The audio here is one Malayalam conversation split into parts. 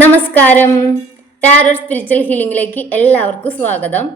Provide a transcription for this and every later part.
നമസ്കാരം. ടാരോ സ്പിരിച്വൽ ഹീലിംഗിലേക്ക് എല്ലാവർക്കും സ്വാഗതം.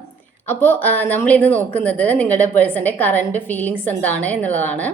അപ്പോൾ നമ്മൾ ഇന്ന് നോക്കുന്നത് നിങ്ങളുടെ പേഴ്സന്റെ കറണ്ട് ഫീലിങ്സ് എന്താണ് എന്നുള്ളതാണ്.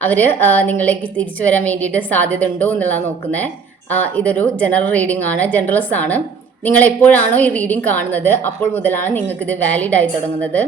അവർ നിങ്ങളിലേക്ക് തിരിച്ചു വരാൻ വേണ്ടിയിട്ട് സാധ്യത ഉണ്ടോ എന്നുള്ളതാണ് നോക്കുന്നത് ഇതൊരു ജനറൽ റീഡിംഗ് ആണ് ജനറൽസ് ആണ്. നിങ്ങൾ എപ്പോഴാണോ ഈ റീഡിംഗ് കാണുന്നത് അപ്പോൾ മുതലാണ് നിങ്ങൾക്ക് ഇത് വാലിഡ് ആയി തുടങ്ങുന്നത്.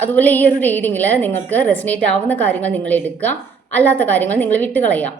അതുപോലെ ഈ ഒരു റീഡിങ്ങിൽ നിങ്ങൾക്ക് റെസിനേറ്റ് ആവുന്ന കാര്യങ്ങൾ നിങ്ങൾ എടുക്കുക അല്ലാത്ത കാര്യങ്ങൾ നിങ്ങൾ വിട്ടുകളയാം.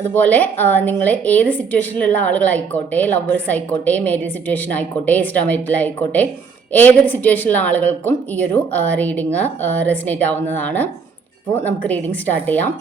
അതുപോലെ നിങ്ങൾ ഏത് സിറ്റുവേഷനിലുള്ള ആളുകളായിക്കോട്ടെ ലവേഴ്സ് ആയിക്കോട്ടെ മാരേജ് സിറ്റുവേഷൻ ആയിക്കോട്ടെ എക്സ്ട്രാമേറ്റിൽ ആയിക്കോട്ടെ ഏതൊരു സിറ്റുവേഷനിലുള്ള ആളുകൾക്കും ഈ ഒരു റീഡിങ് റെസിനേറ്റ് ആവുന്നതാണ്. അപ്പോൾ നമുക്ക് റീഡിങ് സ്റ്റാർട്ട് ചെയ്യാം.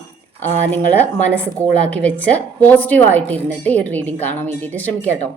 നിങ്ങൾ മനസ്സ് കൂളാക്കി വെച്ച് പോസിറ്റീവായിട്ട് ഇരുന്നിട്ട് ഈ ഒരു റീഡിങ് കാണാൻ വേണ്ടിയിട്ട് ശ്രമിക്കുക കേട്ടോ.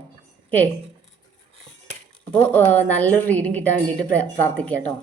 ഓക്കെ അപ്പോൾ നല്ലൊരു റീഡിങ് കിട്ടാൻ വേണ്ടിയിട്ട് പ്രാർത്ഥിക്കാം കേട്ടോ.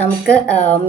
നമുക്ക്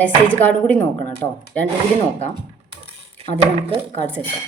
മെസ്സേജ് കാർഡും കൂടി നോക്കണം കേട്ടോ രണ്ടും കൂടി നോക്കാം. അത് നമുക്ക് കാർഡ്സ് എടുക്കാം.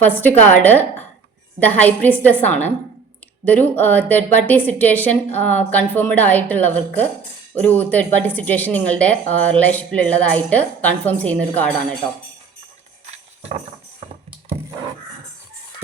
First card the high priestess ആണ്. ഇതൊരു തേർഡ് പാർട്ടി സിറ്റുവേഷൻ കൺഫേംഡ് ആയിട്ടുള്ളവർക്ക് ഒരു തേർഡ് പാർട്ടി സിറ്റുവേഷൻ നിങ്ങളുടെ റിലേഷൻഷിപ്പിലുള്ളതായിട്ട് കൺഫേം ചെയ്യുന്ന ഒരു കാർഡാണ് കേട്ടോ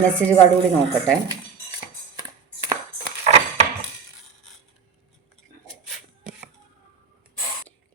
മെസ്സേജ് കാർഡ് കൂടി നോക്കട്ടെ.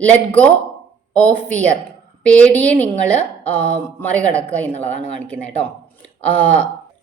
ലെറ്റ് ഗോ ഓഫ് ഫിയർ പേടിയെ നിങ്ങൾ മറികടക്കുക എന്നുള്ളതാണ് കാണിക്കുന്നത് കേട്ടോ.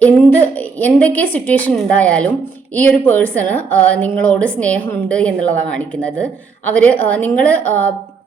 എന്ത് എന്തൊക്കെ സിറ്റുവേഷൻ ഉണ്ടായാലും ഈ ഒരു പേഴ്സണ് നിങ്ങളോട് സ്നേഹമുണ്ട് എന്നുള്ളതാണ് കാണിക്കുന്നത്. അവർ നിങ്ങൾ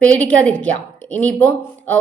പേടിക്കാതിരിക്കുക ഇനിയിപ്പോൾ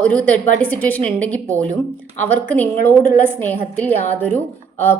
ഒരു തേർഡ് പാർട്ടി സിറ്റുവേഷൻ ഉണ്ടെങ്കിൽ പോലും അവർക്ക് നിങ്ങളോടുള്ള സ്നേഹത്തിൽ യാതൊരു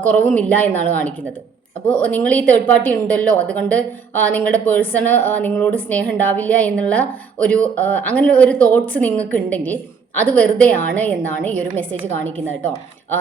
കുറവുമില്ല എന്നാണ് കാണിക്കുന്നത്. അപ്പോൾ നിങ്ങൾ ഈ തേർഡ് പാർട്ടി ഉണ്ടല്ലോ. അതുകൊണ്ട് നിങ്ങളുടെ പേഴ്സണ് നിങ്ങളോട് സ്നേഹം ഉണ്ടാവില്ല എന്നുള്ള ഒരു അങ്ങനെ ഒരു തോട്ട്സ് നിങ്ങൾക്ക് ഉണ്ടെങ്കിൽ അത് വെറുതെയാണ് എന്നാണ് ഈ ഒരു മെസ്സേജ് കാണിക്കുന്നത് കേട്ടോ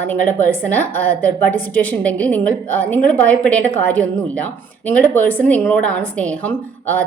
നിങ്ങളുടെ പേഴ്സണ് തേർഡ് പാർട്ടി സിറ്റുവേഷൻ ഉണ്ടെങ്കിൽ നിങ്ങൾ നിങ്ങൾ ഭയപ്പെടേണ്ട കാര്യമൊന്നുമില്ല. നിങ്ങളുടെ പേഴ്സണ് നിങ്ങളോടാണ് സ്നേഹം.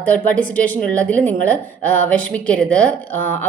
തേർഡ് പാർട്ടി സിറ്റുവേഷൻ ഉള്ളതിൽ നിങ്ങൾ വിഷമിക്കരുത്.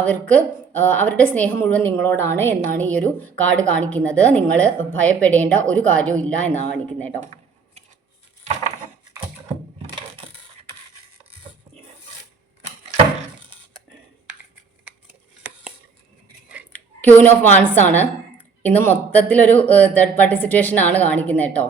അവർക്ക് അവരുടെ സ്നേഹം മുഴുവൻ നിങ്ങളോടാണ് എന്നാണ് ഈ ഒരു കാർഡ് കാണിക്കുന്നത്. നിങ്ങൾ ഭയപ്പെടേണ്ട ഒരു കാര്യവും ഇല്ല എന്നാണ് കാണിക്കുന്നത് കേട്ടോ ക്യൂൻ ഓഫ് വാൺസ് ആണ്. ഇന്ന് മൊത്തത്തിലൊരു തേർഡ് പാർട്ടി സിറ്റുവേഷൻ ആണ് കാണിക്കുന്നത് കേട്ടോ.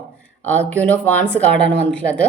ക്യൂൻ ഓഫ് വാൺസ് കാർഡാണ് വന്നിട്ടുള്ളത്.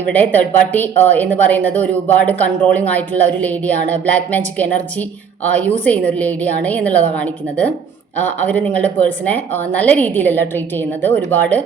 ഇവിടെ തേർഡ് പാർട്ടി എന്ന് പറയുന്നത് ഒരുപാട് കൺട്രോളിംഗ് ആയിട്ടുള്ള ഒരു ലേഡിയാണ് ബ്ലാക്ക് മാജിക് എനർജി യൂസ് ചെയ്യുന്ന ഒരു ലേഡിയാണ് എന്നുള്ളതാണ് കാണിക്കുന്നത്. അവർ നിങ്ങളുടെ പേഴ്സണെ നല്ല രീതിയിലല്ല ട്രീറ്റ് ചെയ്യുന്നത്. ഒരുപാട്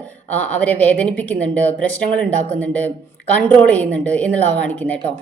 അവരെ വേദനിപ്പിക്കുന്നുണ്ട് പ്രശ്നങ്ങൾ ഉണ്ടാക്കുന്നുണ്ട് കൺട്രോൾ ചെയ്യുന്നുണ്ട് എന്നുള്ളതാണ് കാണിക്കുന്നത് കേട്ടോ.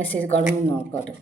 മെസ്സേജ് കാർഡൊന്ന് നോക്കാട്ടോ.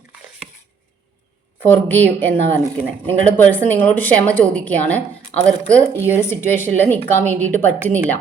ഫോർഗീവ് എന്നാണ് കാണിക്കുന്നത് നിങ്ങളുടെ പേഴ്സൺ നിങ്ങളോട് ക്ഷമ ചോദിക്കുകയാണ്. അവർക്ക് ഈ ഒരു സിറ്റുവേഷനിൽ നിൽക്കാൻ വേണ്ടിയിട്ട് പറ്റുന്നില്ല.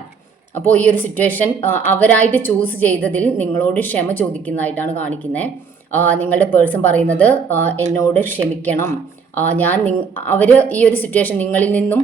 അപ്പോൾ ഈ ഒരു സിറ്റുവേഷൻ അവരായിട്ട് ചൂസ് ചെയ്തതിൽ നിങ്ങളോട് ക്ഷമ ചോദിക്കുന്നതായിട്ടാണ് കാണിക്കുന്നത് നിങ്ങളുടെ പേഴ്സൺ പറയുന്നത് എന്നോട് ക്ഷമിക്കണം. ഞാൻ അവർ ഈ ഒരു സിറ്റുവേഷൻ നിങ്ങളിൽ നിന്നും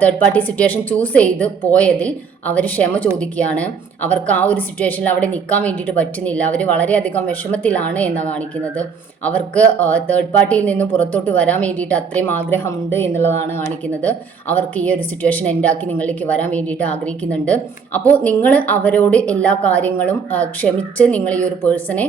തേർഡ് പാർട്ടി സിറ്റുവേഷൻ ചൂസ് ചെയ്ത് പോയതിൽ അവർ ക്ഷമ ചോദിക്കുകയാണ്. അവർക്ക് ആ ഒരു സിറ്റുവേഷനിൽ അവിടെ നിൽക്കാൻ വേണ്ടിയിട്ട് പറ്റുന്നില്ല. അവർ വളരെയധികം വിഷമത്തിലാണ് എന്ന് കാണിക്കുന്നത്. അവർക്ക് തേർഡ് പാർട്ടിയിൽ നിന്നും പുറത്തോട്ട് വരാൻ വേണ്ടിയിട്ട് അത്രയും ആഗ്രഹമുണ്ട് എന്നുള്ളതാണ് കാണിക്കുന്നത്. അവർക്ക് ഈ ഒരു സിറ്റുവേഷൻ ഉണ്ടാക്കി നിങ്ങളിലേക്ക് വരാൻ വേണ്ടിയിട്ട് ആഗ്രഹിക്കുന്നുണ്ട്. അപ്പോൾ നിങ്ങൾ അവരോട് എല്ലാ കാര്യങ്ങളും ക്ഷമിച്ച് നിങ്ങൾ ഈ ഒരു പേഴ്സണെ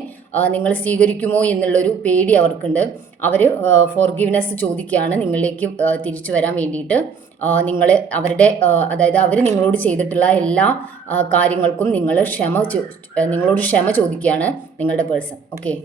നിങ്ങൾ സ്വീകരിക്കുമോ എന്നുള്ളൊരു പേടി അവർക്കുണ്ട്. അവർ ഫോർഗിവ്നെസ് ചോദിക്കുകയാണ് നിങ്ങളിലേക്ക് തിരിച്ചു വരാൻ വേണ്ടിയിട്ട്. നിങ്ങൾ അവരുടെ അതായത് അവർ നിങ്ങളോട് ചെയ്തിട്ടുള്ള എല്ലാ കാര്യങ്ങൾക്കും നിങ്ങൾ ക്ഷമ നിങ്ങളോട് ക്ഷമ ചോദിക്കുകയാണ് നിങ്ങളുടെ person. Okay.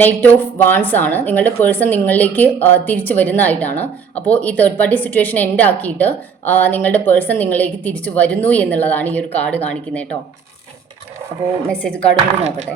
Knight of wands ആണ്. നിങ്ങളുടെ പേഴ്സൺ നിങ്ങളിലേക്ക് തിരിച്ചു വരുന്നതായിട്ടാണ്. അപ്പോൾ ഈ തേർഡ് പാർട്ടി സിറ്റുവേഷൻ എൻഡ് ആക്കിയിട്ട് നിങ്ങളുടെ പേഴ്സൺ നിങ്ങളിലേക്ക് തിരിച്ചു വരുന്നു എന്നുള്ളതാണ് ഈ ഒരു കാർഡ് കാണിക്കുന്നത് കേട്ടോ. അപ്പോൾ മെസ്സേജ് കാർഡ് കൂടി നോക്കട്ടെ.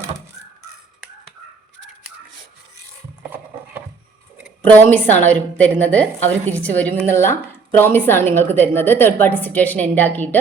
പ്രോമിസ് ആണ് അവർ തരുന്നത്. അവർ തിരിച്ചു വരും എന്നുള്ള പ്രോമിസ് ആണ് നിങ്ങൾക്ക് തരുന്നത്. തേർഡ് പാർട്ടി സിറ്റുവേഷൻ എൻഡാക്കിയിട്ട്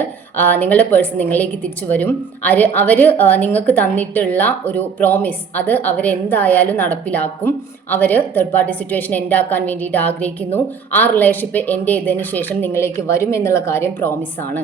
നിങ്ങളുടെ പേഴ്സൺ നിങ്ങളിലേക്ക് തിരിച്ചു വരും. അവർ അവർ നിങ്ങൾക്ക് തന്നിട്ടുള്ള ഒരു പ്രോമിസ് അത് അവരെന്തായാലും നടപ്പിലാക്കും. അവർ തേർഡ് പാർട്ടി സിറ്റുവേഷൻ എൻഡാക്കാൻ വേണ്ടിയിട്ട് ആഗ്രഹിക്കുന്നു. ആ റിലേഷൻഷിപ്പ് എൻഡ് ചെയ്തതിന് ശേഷം നിങ്ങളിലേക്ക് വരും എന്നുള്ള കാര്യം പ്രോമിസ് ആണ്.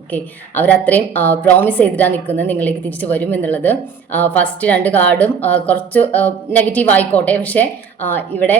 ഓക്കെ അവരത്രയും പ്രോമിസ് ചെയ്തിട്ടാണ് നിൽക്കുന്നത് നിങ്ങളിലേക്ക് തിരിച്ചു വരും എന്നുള്ളത്. ഫസ്റ്റ് രണ്ട് കാർഡും കുറച്ച് നെഗറ്റീവ് ആയിക്കോട്ടെ. പക്ഷേ ഇവിടെ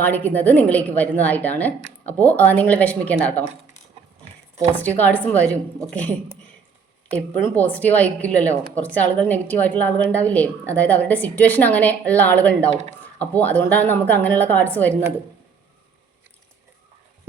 കാണിക്കുന്നത് നിങ്ങളിലേക്ക് വരുന്നതായിട്ടാണ്. അപ്പോൾ നിങ്ങൾ വിഷമിക്കേണ്ട കേട്ടോ. പോസിറ്റീവ് കാർഡ്സും വരും. ഓക്കെ എപ്പോഴും പോസിറ്റീവ് ആയിരിക്കില്ലല്ലോ. കുറച്ച് ആളുകൾ നെഗറ്റീവ് ആയിട്ടുള്ള ആളുകൾ ഉണ്ടാവില്ലേ? അതായത് അവരുടെ സിറ്റുവേഷൻ അങ്ങനെ ഉള്ള ആളുകൾ ഉണ്ടാവും. അപ്പോൾ അതുകൊണ്ടാണ് നമുക്ക് അങ്ങനെയുള്ള കാർഡ്സ് വരുന്നത്.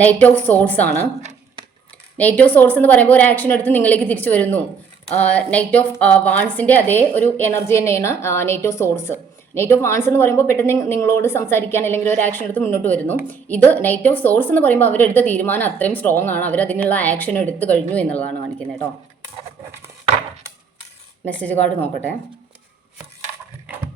നൈറ്റ് ഓഫ് സോഴ്സ് ആണ്. നൈറ്റ് ഓഫ് സോഴ്സ് എന്ന് പറയുമ്പോൾ ഒരു ആക്ഷൻ എടുത്ത് നിങ്ങളിലേക്ക് തിരിച്ചു വരുന്നു. നൈറ്റ് ഓഫ് വാൺസിന്റെ അതേ ഒരു എനർജി തന്നെയാണ് knight of swords knight of wands എന്ന് പറയുമ്പോൾ പെട്ടെന്ന് നിങ്ങളോട് സംസാരിക്കാൻ അല്ലെങ്കിൽ ഒരു ആക്ഷൻ എടുത്ത് മുന്നോട്ട് വരുന്നു. ഇത് നൈറ്റ് ഓഫ് സോഴ്സ് എന്ന് പറയുമ്പോൾ അവരെടുത്ത തീരുമാനം അത്രയും സ്ട്രോങ് ആണ്. അവർ അതിനുള്ള ആക്ഷൻ എടുത്തു കഴിഞ്ഞു എന്നുള്ളതാണ് കാണിക്കുന്നത് കേട്ടോ. മെസ്സേജ് കാർഡ് നോക്കട്ടെ.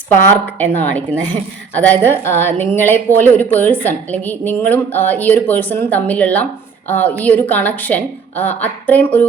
സ്പാർക്ക് എന്ന് കാണിക്കുന്നത് അതായത് നിങ്ങളെപ്പോലെ ഒരു പേഴ്സൺ അല്ലെങ്കിൽ നിങ്ങളും ഈ ഒരു പേഴ്സണും തമ്മിലുള്ള ഈ ഒരു കണക്ഷൻ അത്രയും ഒരു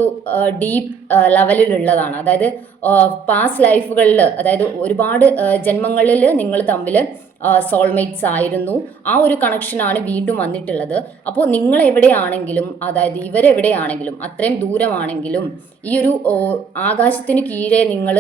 ഡീപ്പ് ലെവലിലുള്ളതാണ് അതായത് പാസ്റ്റ് ലൈഫുകളിൽ അതായത് ഒരുപാട് ജന്മങ്ങളിൽ നിങ്ങൾ തമ്മിൽ സോൾമേറ്റ്സ് ആയിരുന്നു. ആ ഒരു കണക്ഷനാണ് വീണ്ടും വന്നിട്ടുള്ളത്. അപ്പോൾ നിങ്ങൾ എവിടെയാണെങ്കിലും അതായത് ഇവരെവിടെയാണെങ്കിലും അത്രയും ദൂരമാണെങ്കിലും ഈ ഒരു ആകാശത്തിന് കീഴേ നിങ്ങൾ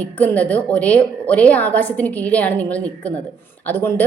നിൽക്കുന്നത് ഒരേ ഒരേ ആകാശത്തിന് കീഴെയാണ് നിങ്ങൾ നിൽക്കുന്നത് അതുകൊണ്ട്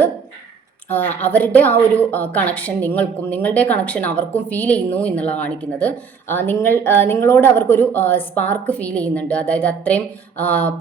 അവരുടെ ആ ഒരു കണക്ഷൻ നിങ്ങൾക്കും നിങ്ങളുടെ കണക്ഷൻ അവർക്കും ഫീൽ ചെയ്യുന്നു എന്നുള്ള കാണിക്കുന്നത്. നിങ്ങൾ നിങ്ങളോട് അവർക്കൊരു സ്പാർക്ക് ഫീൽ ചെയ്യുന്നുണ്ട്. അതായത് അത്രയും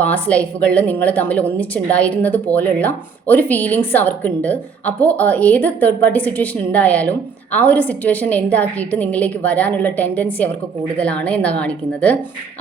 പാസ് ലൈഫുകളിൽ നിങ്ങൾ തമ്മിൽ ഒന്നിച്ചുണ്ടായിരുന്നത് പോലെയുള്ള ഒരു ഫീലിങ്സ് അവർക്കുണ്ട്. അപ്പോൾ ഏത് തേർഡ് പാർട്ടി സിറ്റുവേഷൻ ഉണ്ടായാലും ആ ഒരു സിറ്റുവേഷൻ എന്താക്കിയിട്ട് നിങ്ങളിലേക്ക് വരാനുള്ള ടെൻഡൻസി അവർക്ക് കൂടുതലാണ് എന്നാണ് കാണിക്കുന്നത്.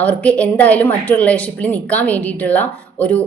അവർക്ക് എന്തായാലും മറ്റൊരു റിലേഷൻഷിപ്പിൽ നിൽക്കാൻ വേണ്ടിയിട്ടുള്ള ഒരു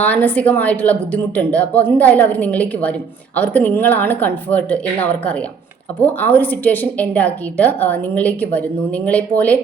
മാനസികമായിട്ടുള്ള ബുദ്ധിമുട്ടുണ്ട്. അപ്പോൾ എന്തായാലും അവർ നിങ്ങളിലേക്ക് വരും. അവർക്ക് നിങ്ങളാണ് കംഫേർട്ട് എന്ന് അവർക്കറിയാം. അപ്പോൾ ആ ഒരു സിറ്റുവേഷൻ എന്റെ ആക്കിയിട്ട് നിങ്ങളിലേക്ക് വരുന്നു. നിങ്ങളെപ്പോലെ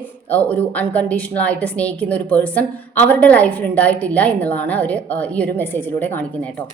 ഒരു അൺകണ്ടീഷണൽ ആയിട്ട് സ്നേഹിക്കുന്ന ഒരു പേഴ്സൺ അവരുടെ ലൈഫിൽ ഉണ്ടായിട്ടില്ല എന്നുള്ളതാണ് അവർ ഈ ഒരു മെസ്സേജിലൂടെ കാണിക്കുന്നത് കേട്ടോ.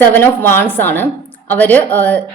സെവൻ ഓഫ് വാൺസ് ആണ്. അവർ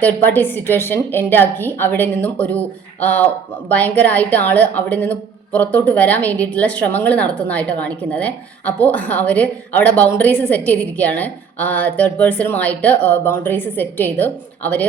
തേർഡ് പാർട്ടി സിറ്റുവേഷൻ എൻഡാക്കി അവിടെ നിന്നും ഒരു ഭയങ്കരമായിട്ട് ആൾ അവിടെ നിന്ന് പുറത്തോട്ട് വരാൻ വേണ്ടിയിട്ടുള്ള ശ്രമങ്ങൾ നടത്തുന്നതായിട്ടാണ് കാണിക്കുന്നത്. അപ്പോൾ അവർ അവിടെ ബൗണ്ടറീസ് സെറ്റ് ചെയ്തിരിക്കുകയാണ്. തേർഡ് പേഴ്സണുമായിട്ട് ബൗണ്ടറീസ് സെറ്റ് ചെയ്ത് അവർ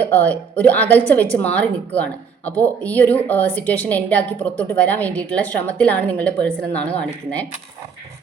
ഒരു അകൽച്ച വെച്ച് മാറി നിൽക്കുകയാണ്. അപ്പോൾ ഈ ഒരു സിറ്റുവേഷൻ എൻഡാക്കി പുറത്തോട്ട് വരാൻ വേണ്ടിയിട്ടുള്ള ശ്രമത്തിലാണ് നിങ്ങളുടെ പേഴ്സൺ എന്നാണ് കാണിക്കുന്നത്.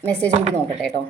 മെസ്സേജ് കൂടി നോക്കട്ടെ കേട്ടോ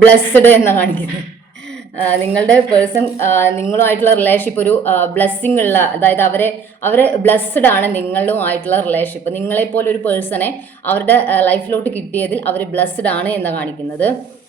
ബ്ലെസ്ഡ് എന്നാണ് കാണിക്കുന്നത്. നിങ്ങളുടെ പേഴ്സൺ നിങ്ങളുമായിട്ടുള്ള റിലേഷൻഷിപ്പ് ഒരു ബ്ലെസ്സിങ് ഉള്ള അതായത് അവരെ അവരെ ബ്ലെസ്ഡ് ആണ് നിങ്ങളുമായിട്ടുള്ള റിലേഷൻഷിപ്പ് നിങ്ങളെപ്പോലെ ഒരു പേഴ്സണെ അവരുടെ ലൈഫിലോട്ട് കിട്ടിയതിൽ അവർ ബ്ലെസ്ഡ് ആണ് എന്ന് കാണിക്കുന്നത്.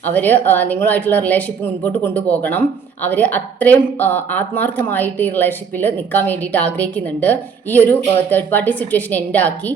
അവർ നിങ്ങളുമായിട്ടുള്ള റിലേഷൻഷിപ്പ് മുൻപോട്ട് കൊണ്ടുപോകണം. അവർ അത്രയും ആത്മാർത്ഥമായിട്ട് ഈ റിലേഷൻഷിപ്പിൽ നിൽക്കാൻ വേണ്ടിയിട്ട് ആഗ്രഹിക്കുന്നുണ്ട്. ഈ ഒരു തേർഡ് പാർട്ടി സിറ്റുവേഷൻ എൻഡാക്കി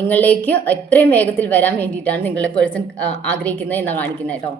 നിങ്ങളിലേക്ക് എത്രയും വേഗത്തിൽ വരാൻ വേണ്ടിയിട്ടാണ് നിങ്ങളുടെ പേഴ്സൺ ആഗ്രഹിക്കുന്നത് എന്ന് കാണിക്കുന്നത് കേട്ടോ.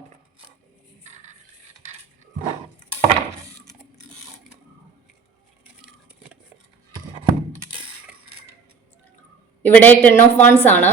ഇവിടെ ടെൻ ഓഫ് വൺസ് ആണ്.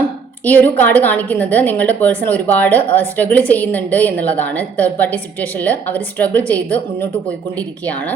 ഈ ഒരു കാർഡ് കാണിക്കുന്നത് നിങ്ങളുടെ പേഴ്സൺ ഒരുപാട് സ്ട്രഗിൾ ചെയ്യുന്നുണ്ട് എന്നുള്ളതാണ്. തേർഡ് പാർട്ടി സിറ്റുവേഷനിൽ അവർ സ്ട്രഗിൾ ചെയ്ത് മുന്നോട്ട് പോയിക്കൊണ്ടിരിക്കുകയാണ്.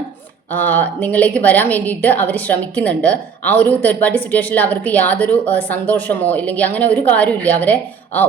നിങ്ങളിലേക്ക് വരാൻ വേണ്ടിയിട്ട് അവർ ശ്രമിക്കുന്നുണ്ട്. ആ ഒരു തേർഡ് പാർട്ടി സിറ്റുവേഷനിൽ അവർക്ക് യാതൊരു സന്തോഷമോ ഇല്ലെങ്കിൽ അങ്ങനെ ഒരു കാര്യമില്ല. അവരെ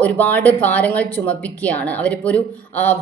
ഒരുപാട് ഭാരങ്ങൾ ചുമപ്പിക്കുകയാണ്. അവരിപ്പോൾ ഒരു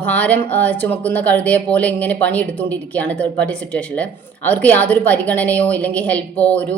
ഭാരം ചുമക്കുന്ന കഴുതയെ പോലെ ഇങ്ങനെ പണിയെടുത്തുകൊണ്ടിരിക്കുകയാണ് തേർഡ് പാർട്ടി സിറ്റുവേഷനിൽ അവർക്ക് യാതൊരു പരിഗണനയോ ഇല്ലെങ്കിൽ ഹെൽപ്പോ ഒരു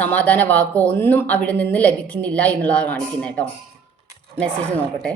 സമാധാന വാക്കോ ഒന്നും അവിടെ നിന്ന് ലഭിക്കുന്നില്ല എന്നുള്ളതാണ് കാണിക്കുന്നത് കേട്ടോ. മെസ്സേജ് നോക്കട്ടെ.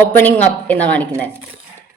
ഓപ്പണിംഗ് അപ്പ് എന്ന് കാണിക്കുന്നത്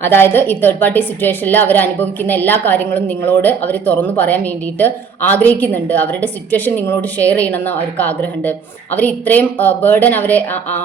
അതായത് ഈ തേർഡ് പാർട്ടി സിറ്റുവേഷനിൽ അവർ അനുഭവിക്കുന്ന എല്ലാ കാര്യങ്ങളും നിങ്ങളോട് അവർ തുറന്നു പറയാൻ വേണ്ടിയിട്ട് ആഗ്രഹിക്കുന്നുണ്ട്. അവരുടെ സിറ്റുവേഷൻ നിങ്ങളോട് ഷെയർ ചെയ്യണമെന്ന് അവർക്ക് ആഗ്രഹമുണ്ട്. അവർ ഇത്രയും ബേർഡൻ അവരെ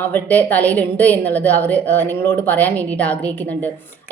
അവരുടെ തലയിലുണ്ട് എന്നുള്ളത് അവർ നിങ്ങളോട് പറയാൻ വേണ്ടിയിട്ട് ആഗ്രഹിക്കുന്നുണ്ട്.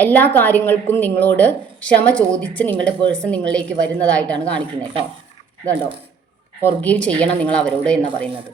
എല്ലാ കാര്യങ്ങൾക്കും നിങ്ങളോട് ക്ഷമ ചോദിച്ച് നിങ്ങളുടെ പേഴ്സൺ നിങ്ങളിലേക്ക് വരുന്നതായിട്ടാണ് കാണിക്കുന്നത് കേട്ടോ ഇതുണ്ടോ? ഫോർഗീവ് ചെയ്യണം നിങ്ങൾ അവരോട് എന്ന് പറയുന്നത്.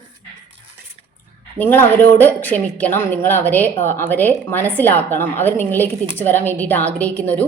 നിങ്ങൾ അവരോട് ക്ഷമിക്കണം. നിങ്ങൾ അവരെ അവരെ മനസ്സിലാക്കണം. അവർ നിങ്ങളിലേക്ക് തിരിച്ചു വരാൻ വേണ്ടിയിട്ട് ആഗ്രഹിക്കുന്ന ഒരു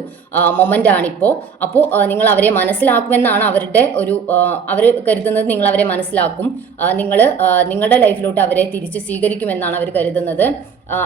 മൊമെന്റ് ആണിപ്പോൾ അപ്പോൾ നിങ്ങൾ അവരെ മനസ്സിലാക്കുമെന്നാണ് അവരുടെ ഒരു അവർ കരുതുന്നത്. നിങ്ങൾ അവരെ മനസ്സിലാക്കും. നിങ്ങൾ നിങ്ങളുടെ ലൈഫിലോട്ട് അവരെ തിരിച്ച് സ്വീകരിക്കുമെന്നാണ് അവർ കരുതുന്നത്.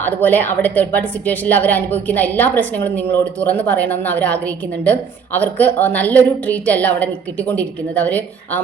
അതുപോലെ അവിടെ തേർഡ് പാർട്ടി സിറ്റുവേഷനിൽ അവർ അനുഭവിക്കുന്ന എല്ലാ പ്രശ്നങ്ങളും നിങ്ങളോട് തുറന്ന് പറയണമെന്ന് അവർ ആഗ്രഹിക്കുന്നുണ്ട്. അവർക്ക് നല്ലൊരു ട്രീറ്റ് അല്ല അവിടെ കിട്ടിക്കൊണ്ടിരിക്കുന്നത്. അവർ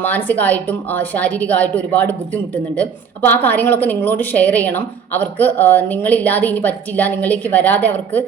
മാനസികമായിട്ടും ശാരീരികമായിട്ടും ഒരുപാട് ബുദ്ധിമുട്ടുന്നുണ്ട്. അപ്പോൾ ആ കാര്യങ്ങളൊക്കെ നിങ്ങളോട് ഷെയർ ചെയ്യണം. അവർക്ക് നിങ്ങളില്ലാതെ ഇനി പറ്റില്ല നിങ്ങളിലേക്ക് വരാതെ അവർക്ക്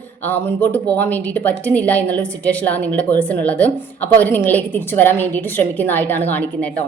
മുൻപോട്ട് പോകാൻ വേണ്ടിയിട്ട് പറ്റുന്നില്ല എന്നുള്ളൊരു സിറ്റുവേഷനിലാണ് നിങ്ങളുടെ പേഴ്സൺ ഉള്ളത്. അപ്പോൾ അവർ നിങ്ങളിലേക്ക് തിരിച്ചു വരാൻ വേണ്ടിയിട്ട് ശ്രമിക്കുന്നതായിട്ടാണ് കാണിക്കുന്നത് കേട്ടോ.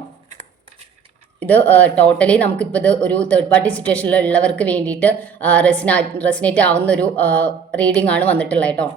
ഇത് ടോട്ടലി നമുക്കിപ്പോൾ ഇത് ഒരു തേർഡ് പാർട്ടി സിറ്റുവേഷനിൽ ഉള്ളവർക്ക് വേണ്ടിയിട്ട് റെസിനാ റെസിനേറ്റ് ആവുന്ന ഒരു റീഡിംഗ് ആണ് വന്നിട്ടുള്ളത് കേട്ടോ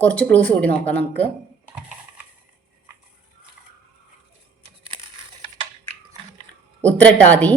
കുറച്ച് ക്ലൂസ് കൂടി നോക്കാം നമുക്ക്. ഉത്രട്ടാതി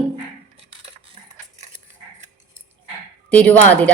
തിരുവാതിര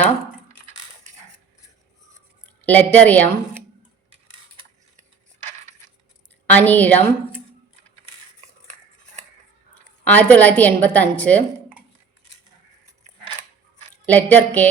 ലെറ്റർ എം അനീഴം ആയിരത്തി തൊള്ളായിരത്തി എൺപത്തി അഞ്ച് letter K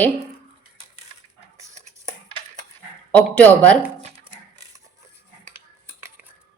October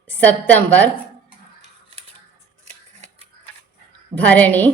September Bharani.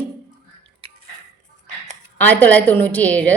ആയിരത്തി തൊള്ളായിരത്തി തൊണ്ണൂറ്റി ഏഴ്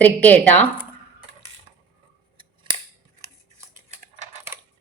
തൃക്കേട്ട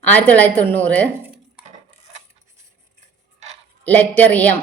ആയിരത്തി തൊള്ളായിരത്തി തൊണ്ണൂറ് ലെറ്റർ എം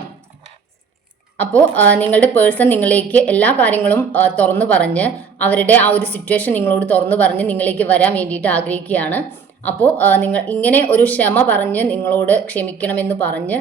അപ്പോൾ നിങ്ങളുടെ പേഴ്സൺ നിങ്ങളിലേക്ക് എല്ലാ കാര്യങ്ങളും തുറന്നു പറഞ്ഞ് അവരുടെ ആ ഒരു സിറ്റുവേഷൻ നിങ്ങളോട് തുറന്നു പറഞ്ഞ് നിങ്ങളിലേക്ക് വരാൻ വേണ്ടിയിട്ട് ആഗ്രഹിക്കുകയാണ്. അപ്പോൾ നിങ്ങൾ ഇങ്ങനെ ഒരു ക്ഷമ പറഞ്ഞ് നിങ്ങളോട് ക്ഷമിക്കണമെന്ന് പറഞ്ഞ്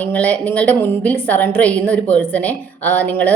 നിങ്ങളെ നിങ്ങളുടെ മുൻപിൽ സറണ്ടർ ചെയ്യുന്ന ഒരു പേഴ്സണെ നിങ്ങൾ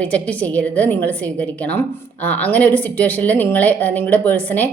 റിജക്റ്റ് ചെയ്യരുത് നിങ്ങൾ സ്വീകരിക്കണം. അങ്ങനെ ഒരു സിറ്റുവേഷനിൽ നിങ്ങളെ നിങ്ങളുടെ പേഴ്സണെ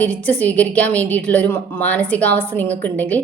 തിരിച്ച് സ്വീകരിക്കാൻ വേണ്ടിയിട്ടുള്ള ഒരു മാനസികാവസ്ഥ നിങ്ങൾക്കുണ്ടെങ്കിൽ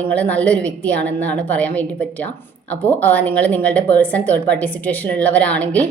നിങ്ങൾ നല്ലൊരു വ്യക്തിയാണെന്നാണ് പറയാൻ വേണ്ടി പറ്റുക. അപ്പോൾ നിങ്ങൾ നിങ്ങളുടെ പേഴ്സൺ തേർഡ് പാർട്ടി സിറ്റുവേഷനിലുള്ളവരാണെങ്കിൽ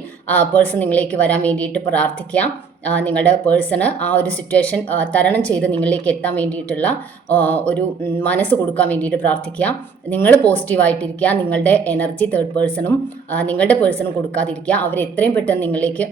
പേഴ്സൺ നിങ്ങളിലേക്ക് വരാൻ വേണ്ടിയിട്ട് പ്രാർത്ഥിക്കാം നിങ്ങളുടെ പേഴ്സണ് ആ ഒരു സിറ്റുവേഷൻ തരണം ചെയ്ത് നിങ്ങളിലേക്ക് എത്താൻ വേണ്ടിയിട്ടുള്ള ഒരു മനസ്സ് കൊടുക്കാൻ വേണ്ടിയിട്ട് പ്രാർത്ഥിക്കുക. നിങ്ങൾ പോസിറ്റീവായിട്ടിരിക്കുക നിങ്ങളുടെ എനർജി തേർഡ് പേഴ്സണും നിങ്ങളുടെ പേഴ്സണും കൊടുക്കാതിരിക്കുക. അവർ എത്രയും പെട്ടെന്ന് നിങ്ങളിലേക്ക്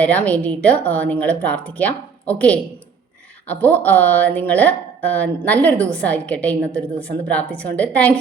വരാൻ വേണ്ടിയിട്ട് നിങ്ങൾ പ്രാർത്ഥിക്കുക. ഓക്കെ അപ്പോൾ നിങ്ങൾ നല്ലൊരു ദിവസമായിരിക്കട്ടെ ഇന്നത്തെ ഒരു ദിവസം എന്ന് പ്രാർത്ഥിച്ചുകൊണ്ട്. താങ്ക്